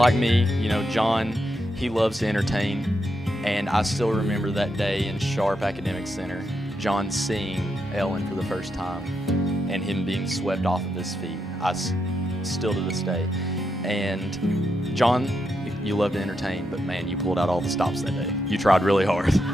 like me, you know, Jon, he loves to entertain. And I still remember that day in Sharp Academic Center, Jon seeing Ellen for the first time and him being swept off of his feet. I still to this day. And Jon, you love to entertain, but man, you pulled out all the stops that day. You tried really hard.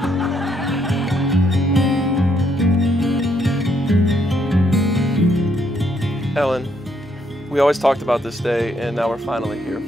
Ellen, we always talked about this day, and now we're finally here.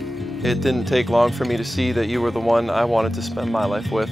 It didn't take long for me to see that you were the one I wanted to spend my life with.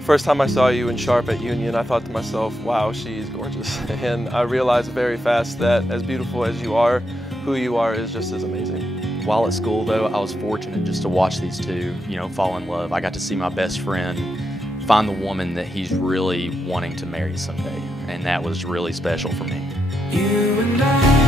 First time I saw you in Sharp at Union, I thought to myself, wow, she's gorgeous. And I realized very fast that as beautiful as you are, who you are is just as amazing. While at school, though, I was fortunate just to watch these two, you know, fall in love. I got to see my best friend find the woman that he's really wanting to marry someday, and that was really special for me.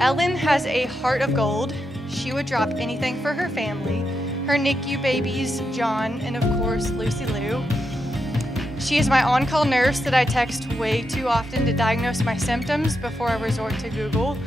Ellen has a heart of gold. She would drop anything for her family. Her NICU babies, Jon, and of course, Lucy Lou. She is my on call nurse that I text way too often to diagnose my symptoms before I resort to Google.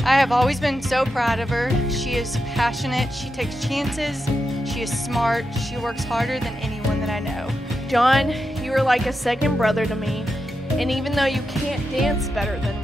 I have always been so proud of her. She is passionate, she takes chances, she is smart, she works harder than anyone that I know. Jon, you are like a second brother to me, and even though you can't dance better than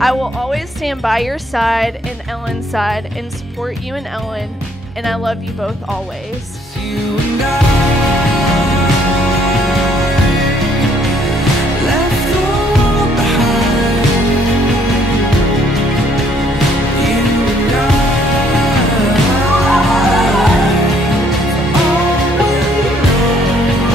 I will always stand by your side and Ellen's side and support you and Ellen, and I love you both always.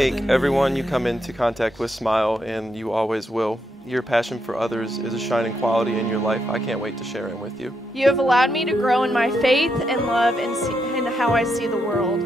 Make everyone you come into contact with smile, and you always will. Your passion for others is a shining quality in your life. I can't wait to share it with you. You have allowed me to grow in my faith and love and, see, and how I see the world.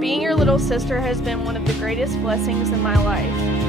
Being your little sister has been one of the greatest blessings in my life.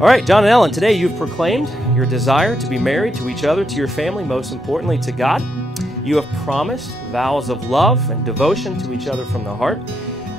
All right, Jon and Ellen, today you've proclaimed your desire to be married to each other, to your family, most importantly to God. You have promised vows of love and devotion to each other from the heart.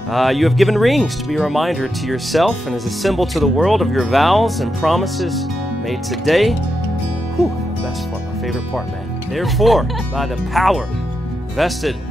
Uh, you have given rings to be a reminder to yourself and as a symbol to the world of your vows and promises made today. Whew, the best part, my favorite part, man. Therefore, by the power vested in the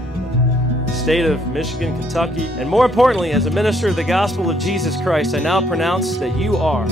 state of Michigan, Kentucky, and more importantly, as a minister of the gospel of Jesus Christ, I now pronounce that you are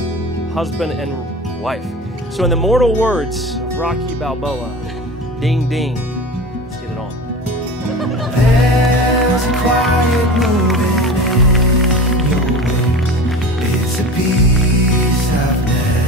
husband and wife. So, in the mortal words of Rocky Balboa, ding ding, let's get it on. There's a quiet moving in your wings. It's a peace I've never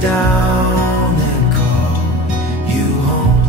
down and call you home.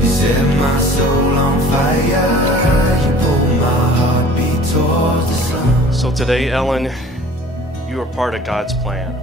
You set my soul on fire, you my heartbeat towards the sun. So today, Ellen, you are part of God's plan.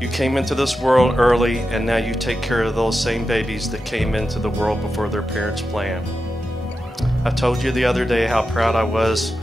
You came into this world early, and now you take care of those same babies that came into the world before their parents' plan. I told you the other day how proud I was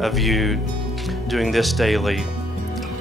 of you doing this daily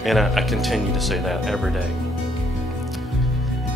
and I, I continue to say that every day.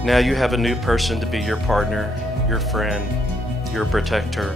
Now you have a new person to be your partner, your friend, your protector,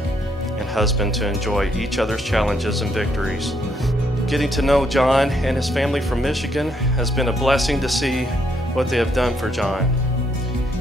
and husband to enjoy each other's challenges and victories. Getting to know Jon and his family from Michigan has been a blessing to see what they have done for Jon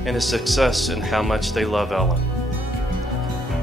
and his success and how much they love Ellen.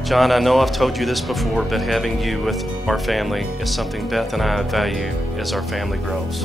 Jon, I know I've told you this before, but having you with our family is something Beth and I value as our family grows.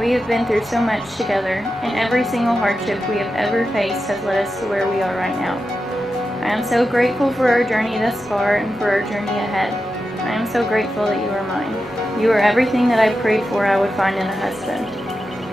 We have been through so much together, and every single hardship we have ever faced has led us to where we are right now. I am so grateful for our journey thus far and for our journey ahead. I am so grateful that you are mine. You are everything that I prayed for I would find in a husband.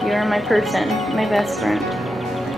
You are my person, my best friend.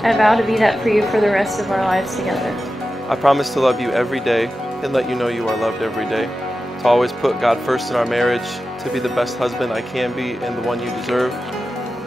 I vow to be that for you for the rest of our lives together. I promise to love you every day and let you know you are loved every day. To always put God first in our marriage, to be the best husband I can be and the one you deserve.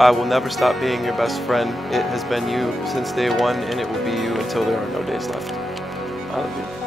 I will never stop being your best friend. It has been you since day one and it will be you until there are no days left. I love you.